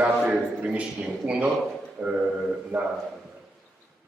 читати в приміщенні УНО е, на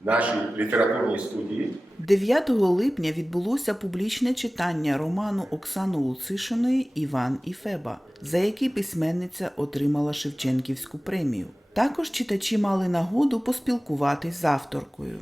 нашій літературній студії. 9 липня відбулося публічне читання роману Оксани Луцишиної Іван і Феба, за який письменниця отримала Шевченківську премію. Також читачі мали нагоду поспілкуватись з авторкою.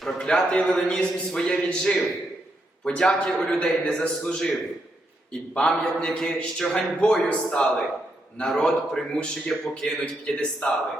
Проклятий ленінізм своє віджив, подяки у людей не заслужив, і пам'ятники, що ганьбою стали, народ примушує покинуть п'єдестали.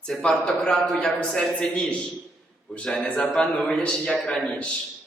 Це партократу, як у серці ніж, уже не запануєш, як раніше.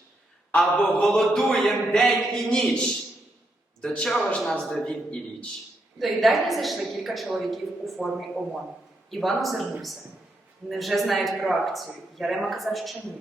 Або голодуєм день і ніч. До чого ж нас довів і річ? До їдальні зайшли кілька чоловіків у формі ОМОН. Іван озирнувся. Невже знають про акцію? Ярема казав, що ні.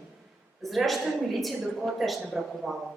Зрештою, міліції довкола теж не бракувало.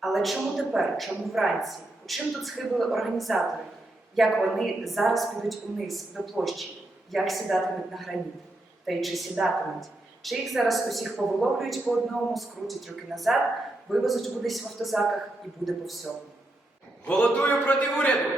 Але чому тепер? Чому вранці? У чим тут схибили організатори? Як вони зараз підуть униз до площі? Як сідатимуть на граніт? Та й чи сідатимуть? Чи їх зараз усіх повиловлюють по одному, скрутять руки назад, вивезуть кудись в автозаках і буде по всьому? Голодую проти уряду!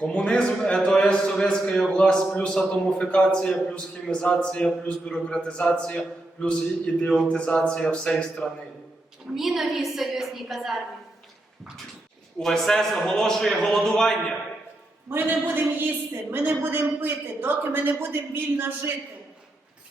Коммунизм – это есть советская власть плюс атомификация, плюс химизация, плюс бюрократизация, плюс идиотизация всей страны. Ні новій союзній казармі. УСС оголошує голодування. Ми не будемо їсти, ми не будемо пити, доки ми не будемо вільно жити.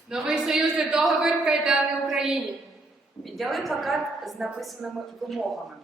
Новий союзний договір кайдани Україні. Підняли плакат з написаними вимогами.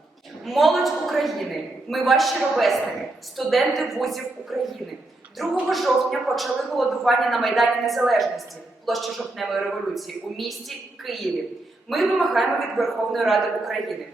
Молодь України, ми ваші ровесники, студенти вузів України. 2 жовтня почали голодування на Майдані Незалежності, площі жовтневої революції у місті Києві. Ми вимагаємо від Верховної Ради України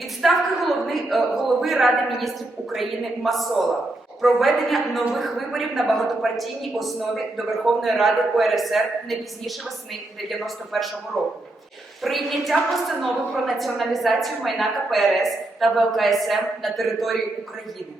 відставки головни, е, голови Ради міністрів України Масола, проведення нових виборів на багатопартійній основі до Верховної Ради УРСР не пізніше весни 91-го року. Прийняття постанови про націоналізацію майна КПРС та ВЛКСМ на території України,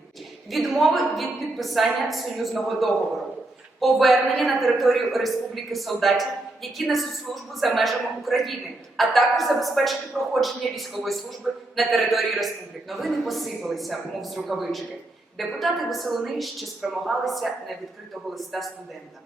відмови від підписання союзного договору, повернення на територію республіки солдатів, які несуть службу за межами України, а також забезпечити проходження військової служби на території республік. Новини посипалися, мов з рукавички. Депутати Веселини ще спромогалися на відкритого листа студента.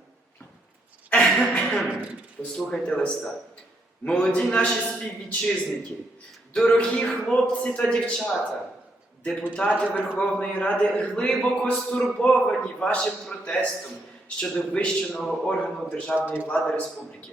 Послухайте листа. Молоді наші співвітчизники, дорогі хлопці та дівчата, депутати Верховної Ради глибоко стурбовані вашим протестом щодо вищеного органу державної влади республіки.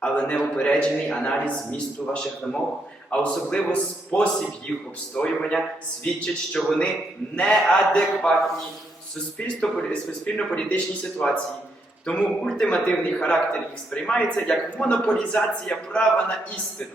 Але неупереджений аналіз змісту ваших вимог, а особливо спосіб їх обстоювання, свідчить, що вони неадекватні суспільно-політичній ситуації. Тому ультимативний характер їх сприймається як монополізація права на істину.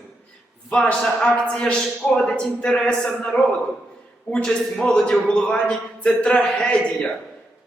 Ваша акція шкодить інтересам народу. Участь молоді в головуванні це трагедія.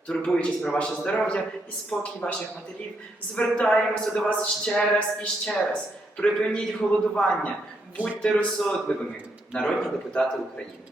Турбуючись про ваше здоров'я і спокій ваших матерів, звертаємося до вас ще раз і ще раз. Припиніть голодування, будьте розсудливими, народні депутати України.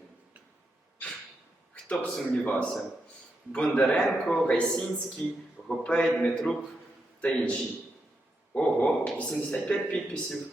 Хто б сумнівався? Бондаренко, Гайсінський, Гопей, Дмитрук та інші. Ого, 85 підписів.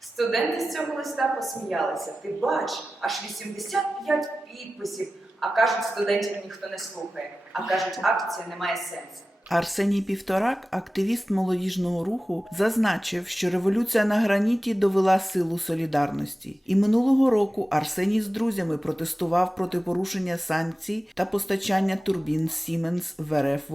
Студенти з цього листа посміялися. Ти бач, аж 85 підписів. А кажуть, студентів ніхто не слухає. А кажуть, акція не має сенсу. Арсеній Півторак, активіст молодіжного руху, зазначив, що революція на граніті довела силу солідарності. І минулого року Арсеній з друзями протестував проти порушення санкцій та постачання турбін Siemens в РФ в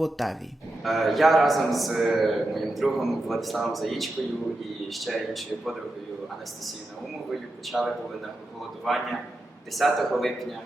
Отаві. Е, Я разом з е, моїм другом Владиславом Заїчкою і ще іншою подругою Анастасією Наумовою почали були голодування 10 липня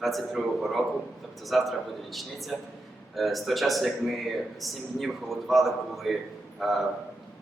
22-го року, тобто завтра буде річниця. Е, З того часу, як ми 7 днів голодували, були е,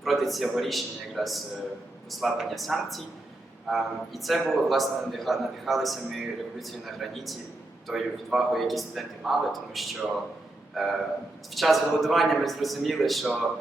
проти цього рішення якраз е, послаблення санкцій. І це було власне надихалися ми революцією на граніті, тою відвагою, які студенти мали, тому що в час голодування ми зрозуміли, що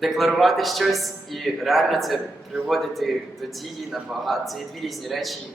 декларувати щось і реально це приводити до дії набагато. Це дві різні речі.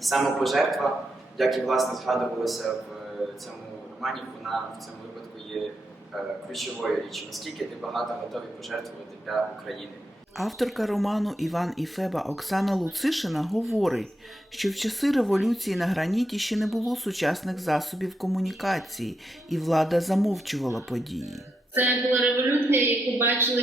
І самопожертва, як і власне згадувалося в цьому романі, вона в цьому випадку є е, ключовою річчю. Наскільки ти багато готовий пожертвувати для України. Авторка роману Іван і Феба Оксана Луцишина говорить, що в часи революції на граніті ще не було сучасних засобів комунікації, і влада замовчувала події. Це була революція, яку бачили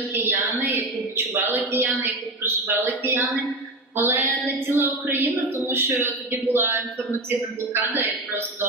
кияни, яку відчували кияни, яку проживали кияни, але не ціла Україна, тому що тоді була інформаційна блокада, і просто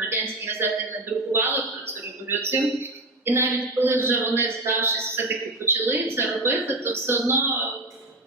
радянські газети не друкували про цю революцію. І навіть коли вже вони, здавшись, все-таки почали це робити, то все одно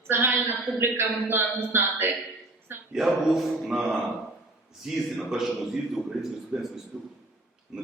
загальна публіка могла не знати. Я був на з'їзді, на першому з'їзді Української студентської спілки.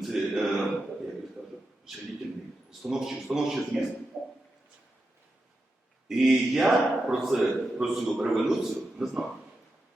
Це, е, як я кажу, установчий, установчий з'їзд. І я про це, про цю революцію не знав.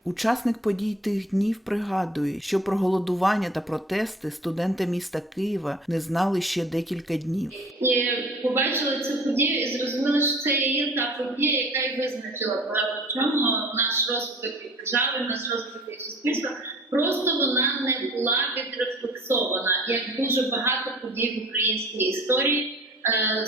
Учасник подій тих днів пригадує, що про голодування та протести студенти міста Києва не знали ще декілька днів. І побачили цю подію і зрозуміли, що це є та подія, яка й визначила багато в чому наш розвиток і держави, наш розвиток і суспільства. Просто вона не була відрефлексована, як дуже багато подій в українській історії. е,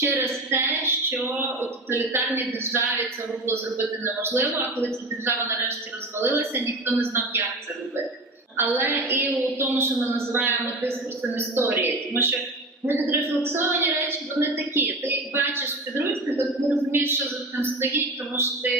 Через те, що у тоталітарній державі цього було зробити неможливо, а коли ця держава нарешті розвалилася, ніхто не знав, як це робити. Але і у тому, що ми називаємо дискурсом історії, тому що невідрефлексовані речі вони такі. Ти їх бачиш в підручнику, то ти розумієш, що за цим стоїть, тому що ти,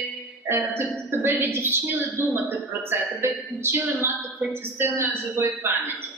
е, тебе відівчили думати про це, тебе відвчили мати це частиною живої пам'яті.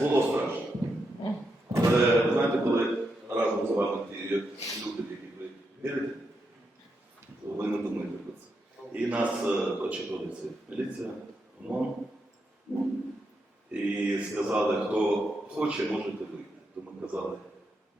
Було страшно. Але знаєте, коли разом з вами ті люди, яких ви вірите, то ви не думаєте про це. І нас е, очікували міліція, ОМОН. І сказали, хто хоче, можете вийти. То ми казали,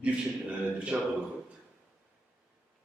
«Дівчин- е, дівчата виходьте.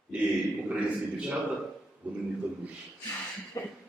І українські дівчата, вони не дадуть.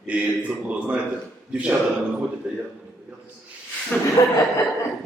І це було, знаєте, дівчата не виходять, а я буду боятися.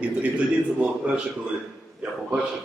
І, і тоді це було перше, коли я побачив,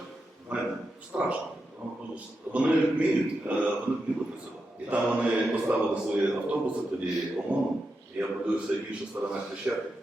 Вони вміють, е, вони вміли працювати. І там вони поставили свої автобуси, тоді ОМОНу, і я подивився в інша сторона Хрещатика,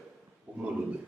повно людей.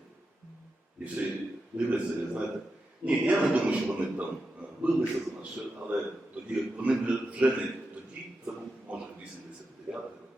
І всі дивляться, знаєте. Ні, я не думаю, що вони там е, билися за нас, але тоді вони вже не тоді, це був може 89 рік,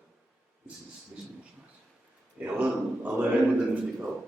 88 може. Але, але люди не втікали.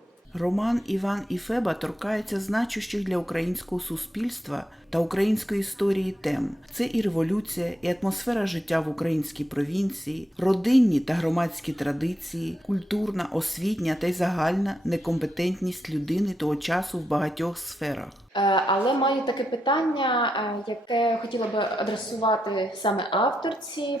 Роман Іван і Феба торкається значущих для українського суспільства та української історії тем. Це і революція, і атмосфера життя в українській провінції, родинні та громадські традиції, культурна, освітня та й загальна некомпетентність людини того часу в багатьох сферах. Е, Але маю таке питання, е, яке хотіла би адресувати саме авторці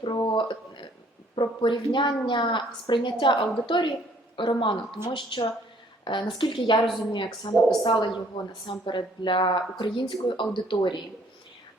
про, е, про порівняння сприйняття аудиторії роману, тому що наскільки я розумію, Оксана писала його насамперед для української аудиторії,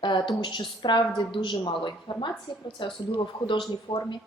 е, тому що справді дуже мало інформації про це, особливо в художній формі.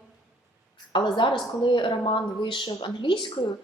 Але зараз, коли роман вийшов англійською,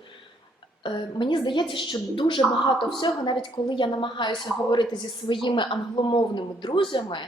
Е, Мені здається, що дуже багато всього, навіть коли я намагаюся говорити зі своїми англомовними друзями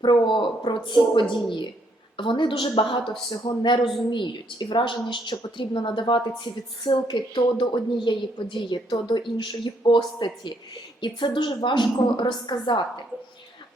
про, про ці події, вони дуже багато всього не розуміють, і враження, що потрібно надавати ці відсилки то до однієї події, то до іншої постаті. І це дуже важко розказати.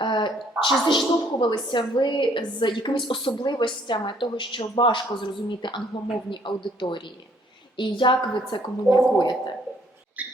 Е, Чи зіштовхувалися ви з якимись особливостями того, що важко зрозуміти англомовній аудиторії? І як ви це комунікуєте?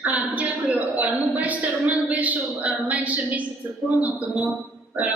А, дякую. Е, Ну, бачите, роман вийшов е, менше місяця тому, тому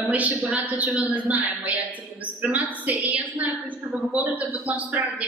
ми ще багато чого не знаємо, як це буде сприйматися. І я знаю, про що ви говорите, бо там справді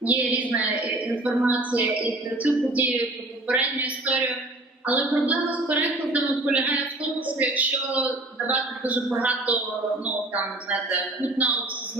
є різна е, інформація і про цю подію, і про попередню історію. Але проблема з перекладами полягає в тому, що якщо давати дуже багато, ну там знаєте, footnotes,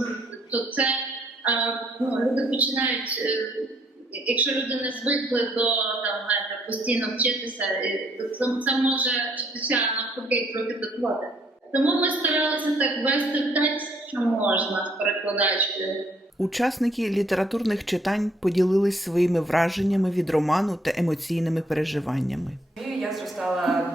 то це е, ну, люди починають. е, Якщо люди не звикли до там знаєте, постійно вчитися, е, то це, може читача навпаки трохи дотлати. Тому ми старалися так вести текст, що можна з перекладачкою. Учасники літературних читань поділились своїми враженнями від роману та емоційними переживаннями. Я зростала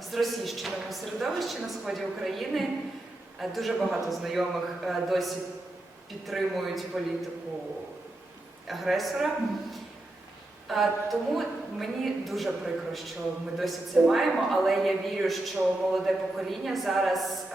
в зросійщеному середовищі на сході України. Е, Дуже багато знайомих е, досі підтримують політику агресора. Тому мені дуже прикро, що ми досі це маємо, але я вірю, що молоде покоління зараз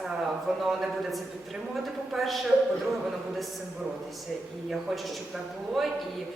воно не буде це підтримувати. По-перше, по-друге, воно буде з цим боротися. І я хочу, щоб так було. І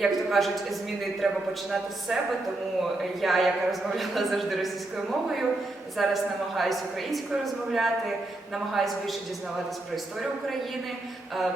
як то кажуть, зміни треба починати з себе. Тому я, яка розмовляла завжди російською мовою, зараз намагаюся українською розмовляти, намагаюся більше дізнаватись про історію України. Ем,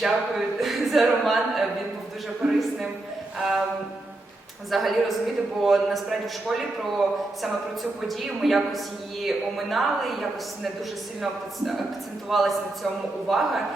Дякую за роман. е, Він був дуже корисним. Ем, Взагалі розуміти, бо насправді в школі про саме про цю подію ми якось її оминали, якось не дуже сильно акцентувалася на цьому увага.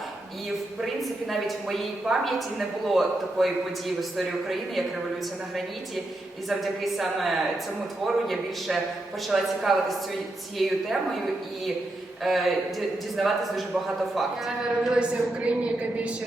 І в принципі, навіть в моїй пам'яті не було такої події в історії України, як революція на граніті. І завдяки саме цьому твору я більше почала цікавитися цією- темою і е, ді- дізнаватись дуже багато фактів. Я народилася в Україні, яка більше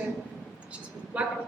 щас плакати.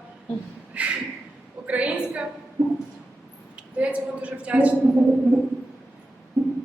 Українська. То я цьому дуже вдячна.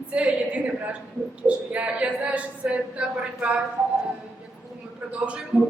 Це єдине враження. Що я, я знаю, що це та боротьба, е, яку ми продовжуємо.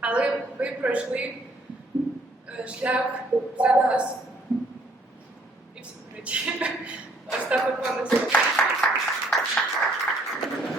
Але ви пройшли е, шлях за нас. І всі речі. От пане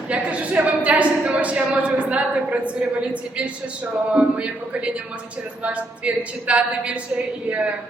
Я кажу, що я вам вдячна, тому що я можу знати про цю революцію більше, що моє покоління може через ваш твір читати більше і е,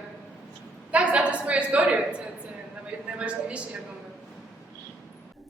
так знати свою історію. Це, це найважливіше, я думаю.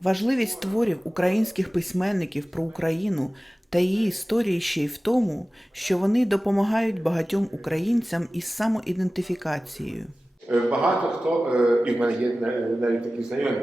Важливість творів українських письменників про Україну та її історії ще й в тому, що вони допомагають багатьом українцям із самоідентифікацією. Е, Багато хто, е, і в мене є навіть такі знайомі,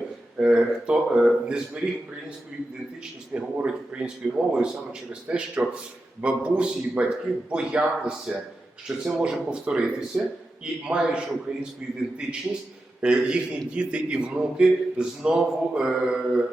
хто е, не зберіг українську ідентичність, не говорить українською мовою саме через те, що бабусі і батьки боялися, що це може повторитися, і маючи українську ідентичність, е, їхні діти і внуки знову е, е,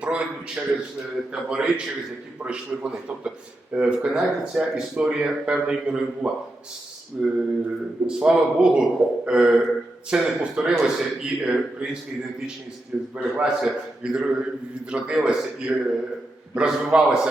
пройдуть через е, табори, через які пройшли вони. Тобто е, в Канаді ця історія певною мірою була. Е, Слава Богу, е, це не повторилося, і е, українська ідентичність збереглася, відро- відродилася і е, розвивалася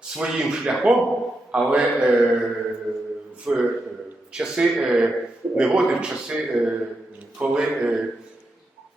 своїм шляхом, але е, в е, часи е, негоди, в часи, е, коли е,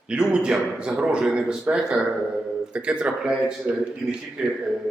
людям загрожує небезпека, е, таке трапляється і не тільки, е,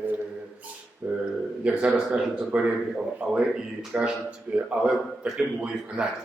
е, як зараз кажуть, за бар'єрником, але і кажуть, але таке було і в Канаді.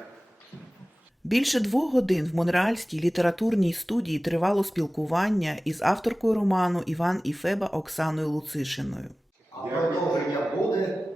Більше двох годин в Монреальській літературній студії тривало спілкування із авторкою роману Іван і Феба Оксаною Луцишиною. А продовження буде?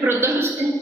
Продовження.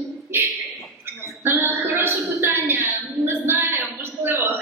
А, Хороше питання. Не знаю, можливо.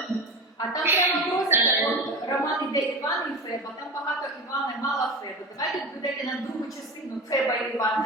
А там прямо проситься, от роман іде Іван і Феба, там багато Івана, мало Феба. Давайте будете на другу частину Феба і Іван.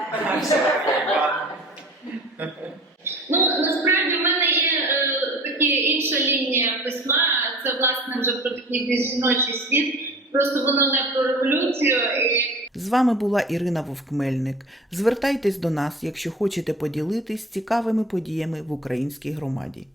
Ну насправді в мене є е, такі інша лінія письма. Це власне вже про такий жіночий світ. Просто воно не про революцію і З вами була Ірина Вовкмельник. Звертайтесь до нас, якщо хочете поділитись цікавими подіями в українській громаді.